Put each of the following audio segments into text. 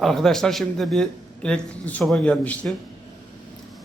Arkadaşlar şimdi bir elektrikli soba gelmişti.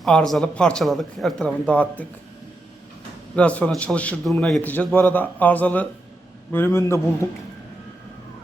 Arızalı parçaladık. Her tarafını dağıttık. Biraz sonra çalışır durumuna getireceğiz. Bu arada arızalı bölümünü de bulduk.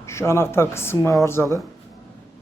Şu anahtar kısmı arızalı.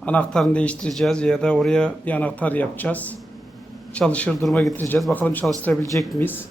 Anahtarını değiştireceğiz ya da oraya bir anahtar yapacağız. Çalışır duruma getireceğiz. Bakalım çalıştırabilecek miyiz?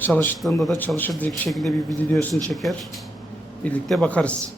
Çalıştığında da çalışır direkt şekilde bir videosunu çeker. Birlikte bakarız.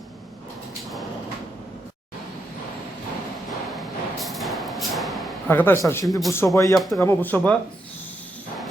Arkadaşlar şimdi bu sobayı yaptık ama bu soba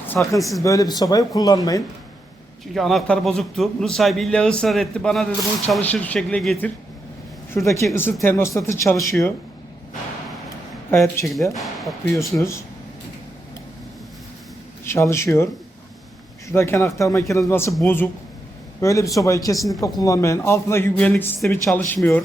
sakın siz böyle bir sobayı kullanmayın. Çünkü anahtar bozuktu. Bunun sahibi illa ısrar etti. Bana dedi bunu çalışır şekilde getir. Şuradaki ısı termostatı çalışıyor. Gayet bir şekilde. Bak duyuyorsunuz. Çalışıyor. Şuradaki anahtar mekanizması bozuk. Böyle bir sobayı kesinlikle kullanmayın. Altındaki güvenlik sistemi çalışmıyor.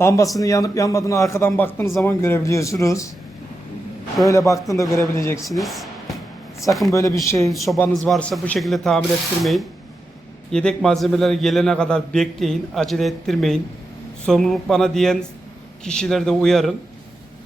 Lambasının yanıp yanmadığını arkadan baktığınız zaman görebiliyorsunuz. Böyle baktığında görebileceksiniz. Sakın böyle bir şey sobanız varsa bu şekilde tamir ettirmeyin. Yedek malzemeleri gelene kadar bekleyin. Acele ettirmeyin. Sorumluluk bana diyen kişileri de uyarın.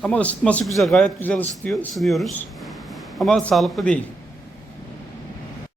Ama ısıtması güzel. Gayet güzel ısıtıyor, ısınıyoruz. Ama sağlıklı değil.